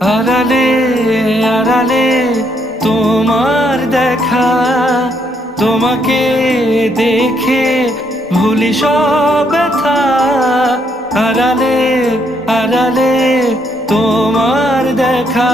আড়ালে আড়ালে তোমার দেখা, তোমাকে দেখে ভুলি সব ব্যথা। আড়ালে আড়ালে তোমার দেখা,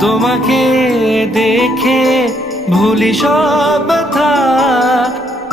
তোমাকে দেখে ভুলি সব ব্যথা।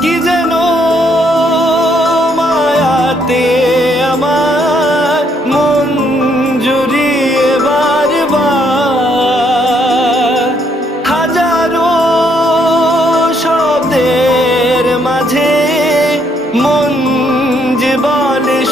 কি যেন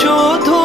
শুধু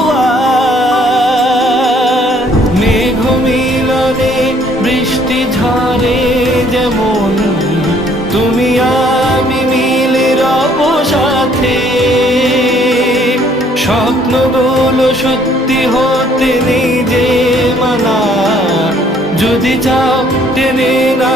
মেঘ মিলনে, বৃষ্টি ঝরে যেমন। তুমি আমি মিলে রব সাথে। স্বপ্নগুলো সত্যি হতে যে মানা। যদি চাও টেনে না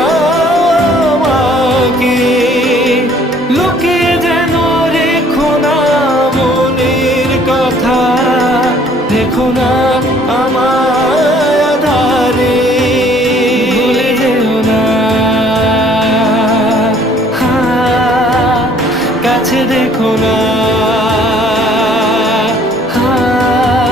দেখো না।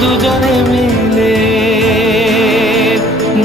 দুজনে মিলে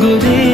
ঘুরি।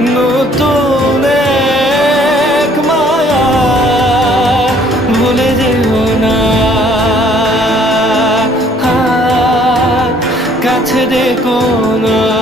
নতুন এক মায়া ভুলে যেও না। কাছে দেখো না।